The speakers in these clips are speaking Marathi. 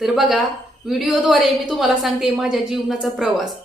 तर बघा व्हिडिओद्वारे मी तुम्हाला सांगते माझ्या जीवनाचा प्रवास.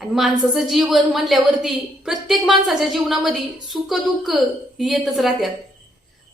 आणि माणसाचं जीवन म्हणल्यावरती प्रत्येक माणसाच्या जीवनामध्ये सुख दुःख येतच राहतात.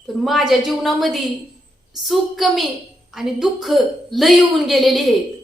पण माझ्या जीवनामध्ये सुख कमी आणि दुःख लय होऊन गेलेले आहेत.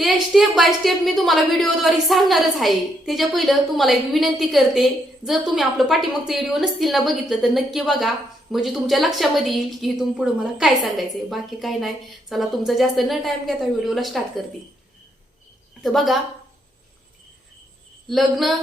ते स्टेप बाय स्टेप मी तुम्हाला व्हिडिओद्वारे सांगणारच आहे. त्याच्या पहिलं तुम्हाला एक विनंती करते जर तुम्ही आपलं पाठीमागचं व्हिडिओ नसतील ना बघितलं तर नक्की बघा. म्हणजे तुमच्या लक्षामध्ये येईल की इथून पुढे मला काय सांगायचंय. बाकी काय नाही. चला तुमचा जास्त न टाइम घेता व्हिडिओला स्टार्ट करते. तर बघा. लग्न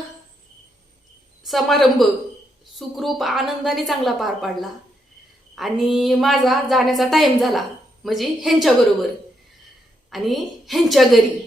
समारंभ सुखरूप आनंदाने चांगला पार पाडला. आणि माझा जाण्याचा टाइम झाला. म्हणजे ह्यांच्याबरोबर आणि ह्यांच्या घरी.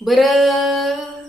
बरं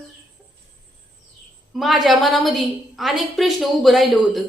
माझ्या मनामध्ये अनेक प्रश्न उभं राहिलं होतं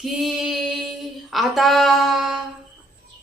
की आता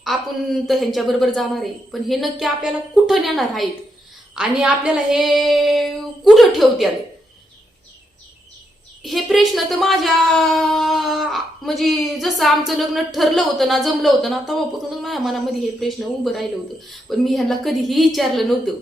आपण तर ह्यांच्या बरोबर जाणार आहे पण हे नक्की आपल्याला कुठं नेणार आहेत? आणि आपल्याला हे कुठं ठेवत्यात? हे प्रश्न तर माझ्या म्हणजे जसं आमचं लग्न ठरलं होतं ना जमलं होतं ना तेव्हापासूनच माझ्या मनामध्ये हे प्रश्न उभं राहिलं होतं. पण मी ह्यांना कधीही विचारलं नव्हतं.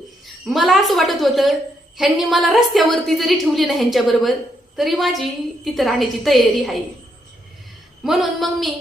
मला असं वाटत होतं ह्यांनी मला रस्त्यावरती जरी ठेवली ना ह्यांच्याबरोबर तरी माझी तिथं राहण्याची तयारी आहे. म्हणून मग मी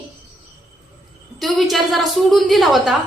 तो विचार जरा सोडून दिला होता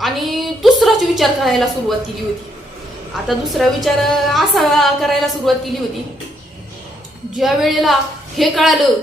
आणि दुसराच विचार करायला सुरुवात केली होती. आता दुसरा विचार असा करायला सुरुवात केली होती. ज्या वेळेला हे कळालं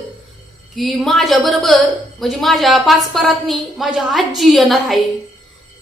की माझ्या बरोबर म्हणजे माझ्या पाच परातनी माझ्या आजी येणार आहे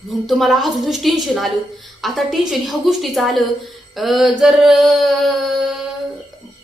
मग तर मला अजूनच टेन्शन आलं. आता टेन्शन ह्या गोष्टीचं आलं जर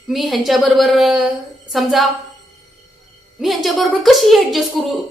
मी ह्यांच्या बरोबर समजा मी ह्यांच्या बरोबर कशी ऍडजस्ट करू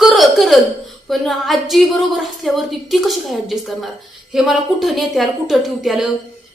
कर करल? पण आजी बरोबर असल्यावरती ती कशी काय ऍडजस्ट करणार? हे मला कुठं नेत्याल कुठं ठेवत्याल?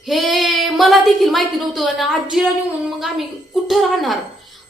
हे मला देखील माहिती नव्हतं आणि आजीला नेऊन मग आम्ही कुठं राहणार?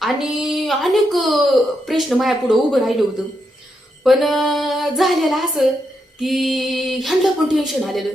आणि अनेक प्रश्न माझ्यापुढं उभं राहिलं होतं. पण झालेलं असं की ह्यांना पण टेन्शन आलेलं.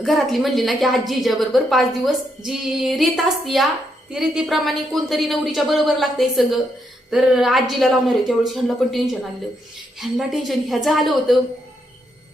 घरातली म्हणली ना की आजीच्या बरोबर पाच दिवस जी रीत असती या ती रीतीप्रमाणे कोणतरी नवरीच्या बरोबर लागतंय सगळं तर आजीला लावणार आहे त्यावेळेस ह्यांना पण टेन्शन आलेलं. ह्यांना टेन्शन ह्याचं आलं होतं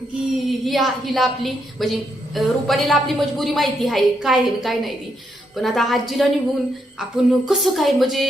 की ही हिला आपली म्हणजे रुपालीला आपली मजबुरी माहिती आहे काय आहे काय नाही ती. पण आता आजीला निघून आपण कसं काय म्हणजे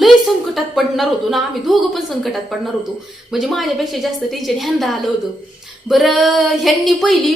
लय संकटात पडणार होतो ना आम्ही दोघं पण संकटात पडणार होतो. म्हणजे माझ्यापेक्षा जास्त टेन्शन ह्यांदा आलं होतं. बरं ह्यांनी पहिली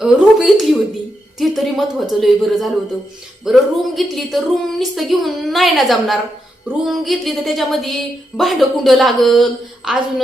रूम घेतली होती. ती तरी महत्वाचं लय बरं झालं होतं. बरं रूम घेतली तर रूम नुसतं घेऊन नाही ना जमणार. रूम घेतली तर त्याच्यामध्ये भांडकुंड लागल अजून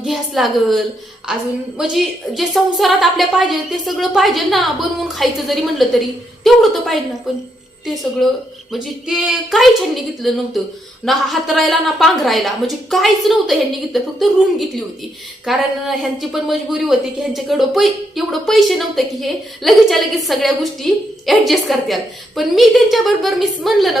गॅस लागल अजून म्हणजे जे संसारात आपल्या पाहिजे ते सगळं पाहिजे ना. बनवून खायचं जरी म्हणलं तरी तेवढं तर पाहिजे ना. पण ते सगळं म्हणजे ते काहीच ह्यांनी घेतलं नव्हतं. ना हातरायला ना पांघरायला म्हणजे काहीच नव्हतं ह्यांनी घेतलं. फक्त रूम घेतली होती. कारण ह्यांची पण मजबुरी होती की ह्यांच्याकडं पै एवढं पैसे नव्हतं की हे लगेचच्या लगेच सगळ्या गोष्टी ऍडजस्ट करतात. पण मी त्यांच्याबरोबर मी म्हणलं ना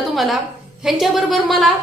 तुम्हाला ह्यांच्याबरोबर मला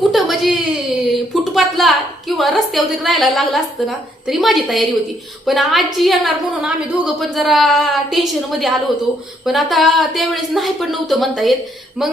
कुठं म्हणजे फुटपाथला किंवा रस्त्यावर जरी राहायला लागलं असतं ना तरी माझी तयारी होती. पण आजी येणार म्हणून आम्ही दोघं पण जरा टेन्शनमध्ये आलो होतो. पण आता त्यावेळेस नाही पण नव्हतं म्हणता येत. मग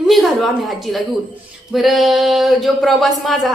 निघालो आम्ही आजीला घेऊन. बरं जो प्रवास माझा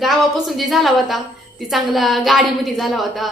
गावापासून जे झाला होता ती चांगला गाडीमध्ये झाला होता.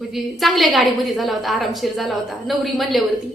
म्हणजे चांगल्या गाडीमध्ये झाला होता आरामशीर झाला होता नवरी म्हणल्यावरती.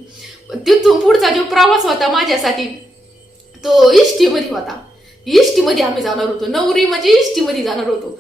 तिथून पुढचा जो प्रवास होता माझ्यासाठी तो इष्टीमध्ये होता. इष्टीमध्ये आम्ही जाणार होतो. नवरी म्हणजे इष्टीमध्ये जाणार होतो.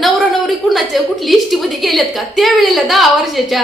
नवरा नवरी कुणाच्या कुठली इष्टीमध्ये गेलेत का? त्यावेळेला दहा वर्षाच्या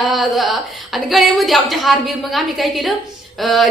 आणि गळ्यामध्ये आमचे हारबीर मग आम्ही काय केलं?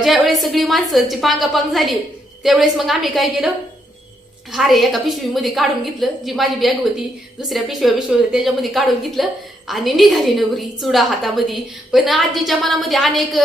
ज्यावेळेस सगळी माणसाची पांगापांग झाली त्यावेळेस मग आम्ही काय केलं? हारे एका पिशवीमध्ये काढून घेतलं जी माझी बॅग होती दुसऱ्या पिशव्या पिशव्या त्याच्यामध्ये काढून घेतलं आणि निघाली नवरी चुडा हातामध्ये. पण आजीच्या मनामध्ये अनेक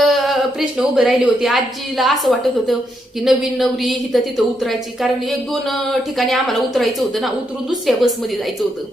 प्रश्न उभे राहिले होते. आजीला असं वाटत होतं की नवीन नवरी हिथं तिथं उतरायची. कारण एक दोन ठिकाणी आम्हाला उतरायचं होतं ना उतरून दुसऱ्या बसमध्ये जायचं होतं.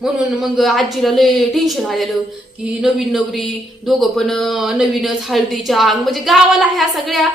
म्हणून मग आजीला लय टेन्शन आलेलं की नवीन नवरी दोघं पण नवीनच हळदीच्या अंग म्हणजे गावाला ह्या सगळ्या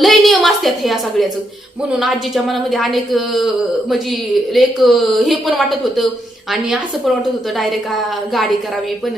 लय नियम असतात ह्या सगळ्याचं. म्हणून आजीच्या मनामध्ये अनेक म्हणजे एक हे पण वाटत होतं. आणि असं पण वाटत होतं डायरेक्ट गाडी करावी. पण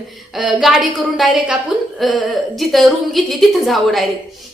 गाडी करून डायरेक्ट आपण जिथं रूम घेतली तिथं जावं डायरेक्ट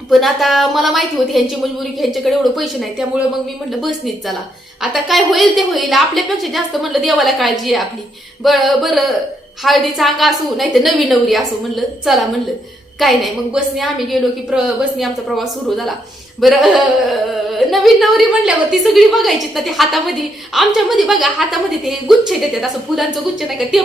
पण आता मला माहिती होती ह्यांची मजबुरी की ह्यांच्याकडे एवढं पैसे नाही. त्यामुळे मग मी म्हटलं बसनीच चला. आता काय होईल ते होईल. आपल्यापेक्षा जास्त म्हणलं देवाला काळजी आहे आपली. बर बरं हळदीचा अंग असू नाही तर नवी नवरी असू म्हणलं चला म्हणलं. काय नाही. मग बसने आम्ही गेलो की प्र बसने आमचा प्रवास सुरू झाला. बरं नवीन नवरी म्हणल्यावर ती सगळी बघायची ना ते हातामध्ये आमच्यामध्ये बघा हातामध्ये ते गुच्छ देतात. असं फुलांचं गुच्छ नाही का ते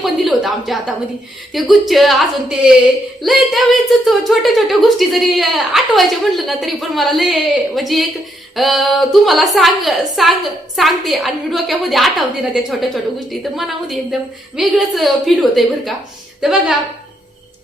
पण दिलं होतं आमच्या हातामध्ये. ते गुच्छ अजून ते लय त्यावेळेच छोट्या छोट्या गोष्टी जरी आठवायच्या म्हणलं ना तरी पण मला लय म्हणजे एक तुम्हाला सांग सांग सांगते आणि मी डोक्यामध्ये आठवते ना त्या छोट्या छोट्या गोष्टी. तर मनामध्ये एकदम वेगळंच फील होतंय बरं का. तर बघा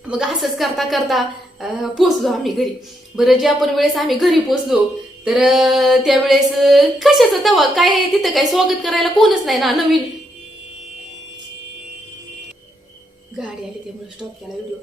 मग असंच करता करता पोचलो आम्ही घरी. बरं ज्या पण वेळेस आम्ही घरी पोचलो तर त्यावेळेस कशाचा कशाचं तवा काय तिथं काय स्वागत करायला कोणच नाही ना नवीन. गाडी आली त्यामुळे स्टॉप केला व्हिडिओ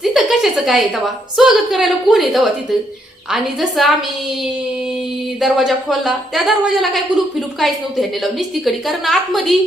तिथं कशाचं काय आहे तवा? स्वागत करायला कोण आहे तवा तिथं? आणि जसं आम्ही दरवाजा खोलला त्या दरवाजाला काय कुलूप फिलूप काहीच नव्हतं ह्याने लावून निस्तीकडे कारण आतमध्ये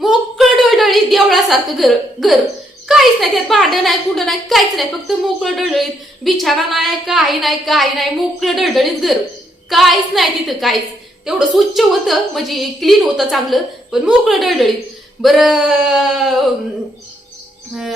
मोकळ डळडळी देवळासारखं घर घर. काहीच नाही त्यात भांडं नाही कुठं नाही काहीच नाही फक्त मोकळं डळडळीत बिछाना नाही काही नाही काही नाही मोकळं डळडळीत घर. काहीच नाही तिथं काहीच. तेवढं स्वच्छ होतं म्हणजे क्लीन होतं चांगलं पण मोकळं डळडळीत बरं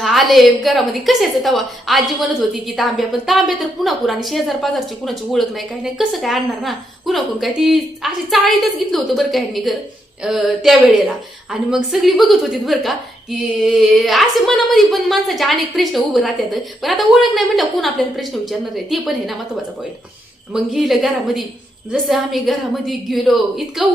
आले घरामध्ये कशाचं तवा? आजी म्हणत होती की तांब्या पण तांब्या तर कुणाकुण आणि शेजार पाजारची कुणाची ओळख नाही काही नाही कसं काय आणणार ना? कुणाकुण काय ती अशी चाळीतच घेतलं होतं बरं काही घर. अं, आणि मग सगळी बघत होती बरं का की असे मनामध्ये पण माणसाचे अनेक प्रश्न उभे राहतात. पण आता ओळख नाही म्हणलं कोण आपल्याला प्रश्न विचारणार आहे? ते पण आहे ना महत्त्वाचा पॉईंट मग गेलं घरामध्ये. जसं आम्ही घरामध्ये गेलो इतकं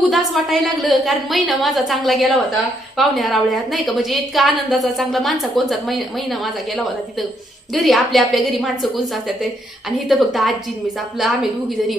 उदास वाटायला लागलं कारण महिना माझा चांगला गेला होता. पाहुण्या रावळ्यात नाही का? म्हणजे इतका आनंदाचा चांगला माणसा कोणचा महिना माझा गेला होता तिथं. घरी आपल्या आपल्या घरी माणसं कोणचं असतात आणि इथं फक्त आजी मीच आपलं आम्ही दोघी जरी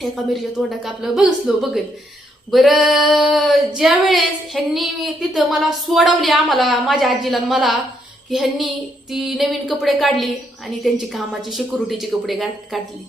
एका मिरच्या तोंडा आपलं बघसलो बघत. बरं ज्या वेळेस ह्यांनी तिथं मला सोडवली आम्हाला माझ्या आजीला मला की ह्यांनी ती नवीन कपडे काढली आणि त्यांची कामाची सिक्युरिटीचे कपडे काढली.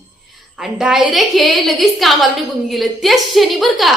आणि डायरेक्ट हे लगेच कामाला निघून गेलं. त्याच क्षणी बरं का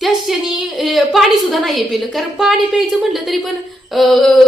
त्याच क्षणी पाणी सुद्धा नाहीये पिलं. कारण पाणी प्यायचं म्हटलं तरी पण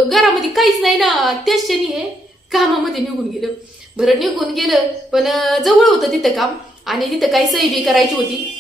घरामध्ये काहीच नाही ना. त्याच क्षणी हे कामामध्ये निघून गेलं. बरं निघून गेलं पण जवळ होतं तिथं काम. आणि तिथं काही सही बी करायची होती.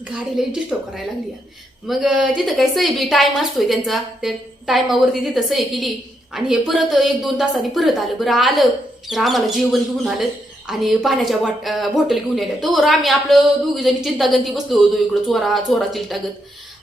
गाडीला ऍडजस्ट करायला लागली आहे. मग तिथं काही सही बी टाइम असतोय त्यांचा. त्या टायमावरती तिथं सही केली. आणि हे परत एक दोन तासांनी परत आलं. बरं आलं. तर आम्हाला जेवण घेऊन आलं. आणि पाण्याच्या बॉट बॉटल घेऊन आल्या. तोवर आम्ही आपलं दोघी जणी चिंतागंती बसलो होतो इकडं चोरा चोरा चिलटागत.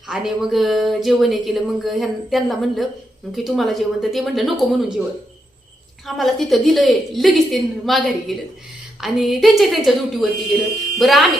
आणि मग जेवण हे केलं. मग त्यांना म्हणलं की तुम्हाला जेवण तर ते म्हणलं नको म्हणून जेवण. आम्हाला तिथं दिलंय. लगेच ते माघारी गेलं आणि त्यांच्या त्यांच्या ड्युटीवरती गेलं. बरं आम्ही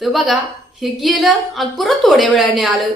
तर बघा हे गेलं आणि परत थोड्या वेळाने आलं.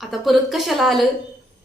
आता परत कशाला आलं?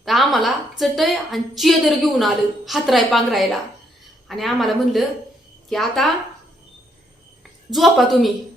तर आम्हाला चटय आणि चेदर घेऊन आलं हातराय पांघरायला. आणि आम्हाला म्हणलं की आता झोपा तुम्ही.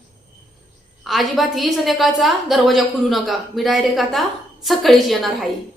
अजिबात ही संध्याकाळचा दरवाजा खोलू नका. मी डायरेक्ट आता सकाळीच येणार आहे.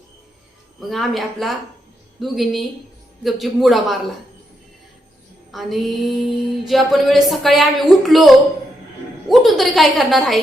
मग आम्ही आपला दोघींनी गपचिप मुडा मारला. आणि जे आपण वेळेस सकाळी आम्ही उठलो उठून तरी काय करणार आहे?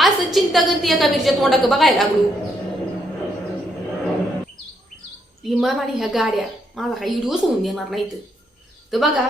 असं चिंतागंती एका मिरच्या तोंडाक बघायला लागलो. विमान आणि ह्या गाड्या माझा काही व्हिडिओच होऊन देणार नाहीत. तर बघा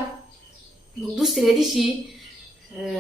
मग दुसऱ्या दिवशी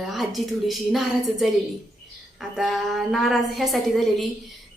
आजी थोडीशी नाराजच झालेली. आता नाराज ह्यासाठी झालेली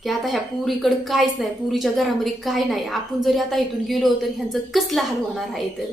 की आता ह्या पुरीकडं काहीच नाही पुरीच्या घरामध्ये काय नाही. आपण जरी आता इथून गेलो तर ह्यांचं कसला हाल होणार आहे तर?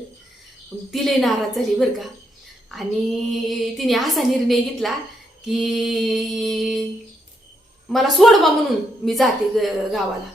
मग तिले नाराज झाली बरं का. आणि तिने असा निर्णय घेतला की मला सोडवा म्हणून मी जाते ग- गावाला.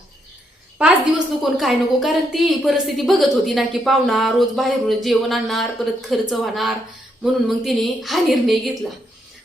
पाच दिवस नको काय नको कारण ती परिस्थिती बघत होती ना की पाहुणा रोज बाहेरून जेवण आणणार परत खर्च होणार म्हणून मग तिने हा निर्णय घेतला.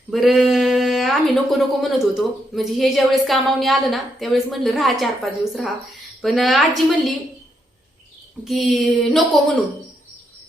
बरं आम्ही नको नको म्हणत होतो. म्हणजे हे ज्या वेळेस कामावणी आलं ना त्यावेळेस म्हणलं राहा चार पाच दिवस राहा. पण आजी म्हणली की नको म्हणून.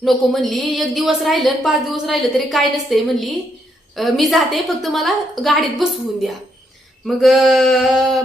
नको म्हणली एक दिवस राहिलं पाच दिवस राहिलं तरी काय नसतंय. म्हणली मी जाते फक्त मला गाडीत बसवून द्या. मग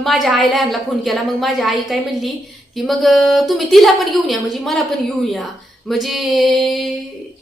माझ्या आईला यांना फोन केला. मग माझी आई काय म्हणली की मग तुम्ही तिला पण घेऊन या म्हणजे मला पण घेऊन या. म्हणजे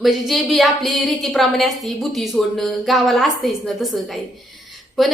म्हणजे जे बी आपली रीतीप्रमाणे असती बुती सोडणं गावाला असतेच ना तसं काही. पण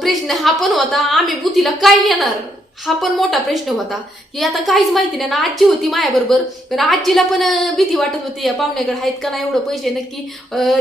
प्रश्न हा पण होता आम्ही बुतीला काय घेणार? हा पण मोठा प्रश्न होता. की आता काहीच माहिती नाही. ना आजी होती माझ्याबरोबर पण आजीला पण भीती वाटत होती या पाहुण्याकडे आहेत का नाही एवढं पैसे नक्की.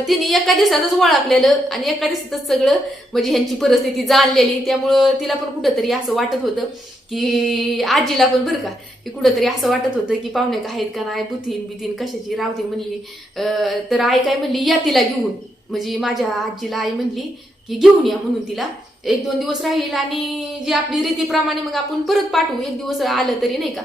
तिने एका दिवसातच ओळखलेलं आणि एका दिवसातच सगळं म्हणजे ह्यांची परिस्थिती जाणलेली. त्यामुळं तिला पण कुठंतरी असं वाटत होतं की आजीला पण बरं का की कुठंतरी असं वाटत होतं की पाहुणे आहेत का नाही बुथीन बिथीन कशाची रावते म्हणली. अं, तर आई काय म्हणली या तिला घेऊन. म्हणजे माझ्या आजीला आई म्हणली की घेऊन या म्हणून तिला. एक दोन दिवस राहील आणि जी आपली रीतीप्रमाणे मग आपण परत पाठवू. एक दिवस आलं तरी नाही का?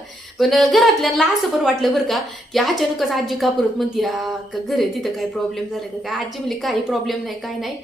पण घरातल्यांना असं पण वाटलं बरं का की अचानकच आजी का परत म्हणते का घर आहे तिथं काही प्रॉब्लेम झाला का? काय आजी म्हणली काही प्रॉब्लेम नाही काय नाही.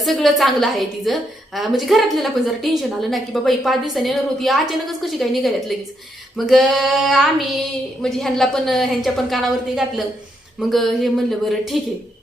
सगळं चांगलं आहे तिचं. म्हणजे घरातल्याला पण जरा टेन्शन आलं ना की बाबा ही पाच दिवसांनी येणार होती अचानकच कशी काही निघाल्यात लगेच. मग आम्ही म्हणजे ह्यांना पण ह्यांच्या पण कानावरती घातलं. मग हे म्हणलं बरं ठीक आहे.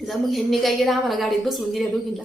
जा मग ह्यांनी काय केलं? आम्हाला गाडीत बसवून दिल्या दोघींना.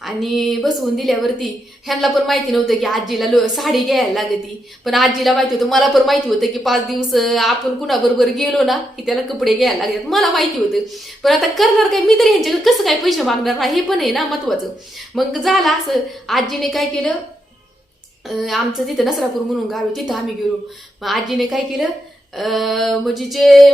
आणि बसवून दिल्यावरती ह्यांना पण माहिती नव्हतं की आजीला लो- साडी घ्यायला लागती पण आजीला माहिती होतं मला पण माहिती होतं की पाच दिवस आपण कुणाबरोबर गेलो ना की त्याला कपडे घ्यायला लागतात मला माहिती होतं. पण आता करणार काय? मी तरी ह्यांच्याकडे कसं काय पैसे मागणार ना? हे पण आहे ना महत्वाचं. मग झालं असं. आजीने काय केलं? आमचं तिथं नसरापूर म्हणून गाव आहे तिथं आम्ही गेलो. मग आजीने काय केलं? म्हणजे जे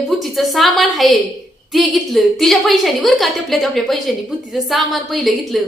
बुतीचं सामान आहे ते घेतलं तिच्या पैशाने बरं का त्यापल्या त्यापल्या पैशाने बुतीचं सामान पहिलं घेतलं.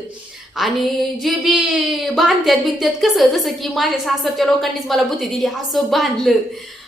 आणि जे बी बांधत्यात बिनत्यात कसं जसं की माझ्या सासरच्या लोकांनीच मला बुद्धी दिली असं बांधलं.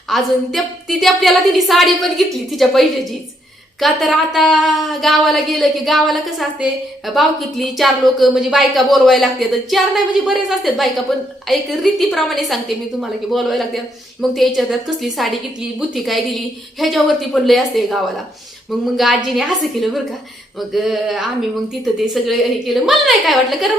अजून त्या ती त्यापल्याला तिने साडी पण घेतली तिच्या पैशाचीच. का तर आता गावाला गेलं की गावाला कसं असते बावकीतली चार लोक म्हणजे बायका बोलवायला लागतात चार नाही म्हणजे बरेच असतात बायका पण एक रीतीप्रमाणे सांगते मी तुम्हाला की बोलवायला लागतात मग ते याच्यात कसली साडी घेतली बुद्धी काय दिली ह्याच्यावरती पण लय असते गावाला. मग मग आजीने असं केलं बरं का. मग आम्ही मग तिथं ते सगळं हे केलं. मला नाही काय वाटलं कारण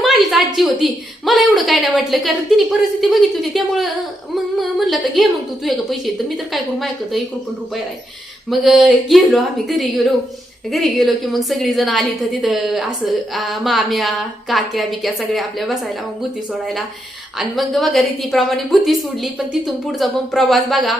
माझीच आजी होती. मला एवढं काय नाही वाटलं कारण तिने परिस्थिती बघितली होती. त्यामुळं मग मग म्हणलं तर घे मग तू तुझ्या पैसे तर मी तर काय करू मायकत एक रुपये रुपये आहे मग गेलो आम्ही घरी गेलो. घरी गेलो की मग सगळी जण आली तर तिथं असं माम्या काक्या बिक्या सगळ्या आपल्या बसायला मग बुती सोडायला. आणि मग बघा रीतीप्रमाणे बुती सोडली पण तिथून पुढचा पण प्रवास बघा.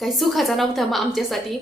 काही सुखाचा नव्हता मग आमच्यासाठी.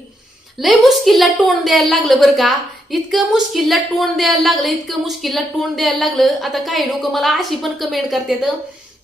लय मुश्किलला तोंड द्यायला लागलं बरं का? इतकं मुश्किलला तोंड द्यायला लागलं इतकं मुश्किलला तोंड द्यायला लागलं. आता काही लोक मला अशी पण कमेंट करतात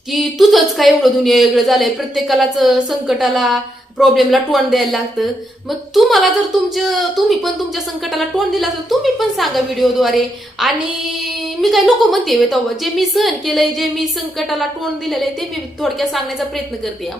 की तुझंच काय एवढं दुनिया वेगळं झालंय? प्रत्येकालाच संकटाला प्रॉब्लेमला तोंड द्यायला लागतं. मग तुम्हाला जर तुमचं तुम्ही पण तुमच्या संकटाला तोंड दिलं तर तुम्ही पण सांगा व्हिडिओद्वारे. आणि मी काय नको म्हणते जे मी सहन केलंय जे मी संकटाला तोंड दिलेलं आहे ते मी थोडक्यात सांगण्याचा प्रयत्न करते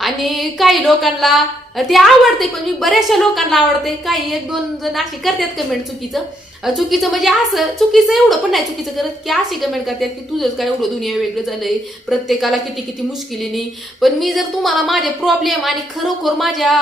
आणि काही लोकांना ते आवडते पण मी बऱ्याचशा लोकांना आवडते. काही एक दोन जण अशी करतात कमेंट चुकीचं. चुकीचं म्हणजे असं चुकीचं एवढं पण नाही चुकीचं करत की अशी कमेंट करतात की तुझंच काय एवढं दुनिया वेगळं झालंय प्रत्येकाला किती किती मुश्किलीने पण मी जर तुम्हाला माझे प्रॉब्लेम आणि खरोखर माझ्या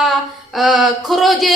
खरो खरं जे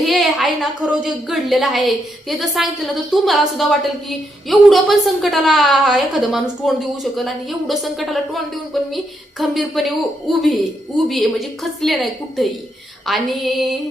हे आहे ना खरं जे घडलेलं आहे ते जर सांगितलं तर तुम्हाला सुद्धा वाटेल की एवढं पण संकटाला एखादा माणूस तोंड देऊ शकेल आणि एवढं संकटाला तोंड देऊन पण मी खंबीरपणे उ- उभी आहे उभी आहे म्हणजे खचले नाही कुठंही. आणि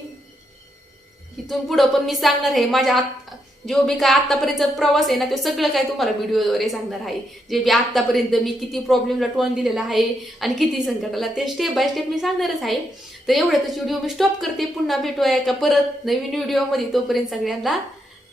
इथून पुढं पण मी सांगणार आहे माझ्या आत जो बी काय आतापर्यंत प्रवास आहे ना ते सगळं काय तुम्हाला व्हिडिओद्वारे सांगणार आहे. जे बी आतापर्यंत मी किती प्रॉब्लेमला टोन दिलेला आहे आणि किती संकटाला ते स्टेप बाय स्टेप मी सांगणारच आहे. तर एवढ्यातच व्हिडिओ मी स्टॉप करते. पुन्हा भेटूया का परत नवीन व्हिडिओमध्ये तोपर्यंत सगळ्यांना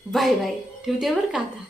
बाय बाय ठेवते बरं का आता?